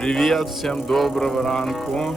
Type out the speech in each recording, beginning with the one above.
Привет, всем доброго ранку.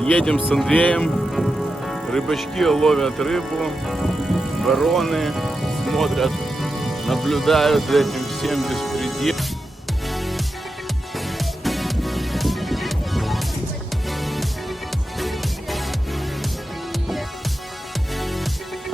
Едем с Андреем. Рыбачки ловят рыбу, вороны смотрят, наблюдают за этим всем беспредел.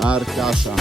Аркаша.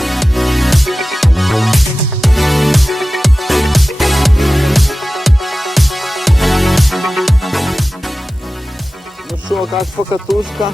чувака ж покатушка.